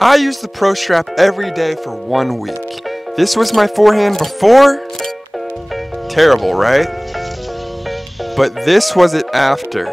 I used the Pro Strap every day for one week. This was my forehand before. Terrible, right? But this was it after.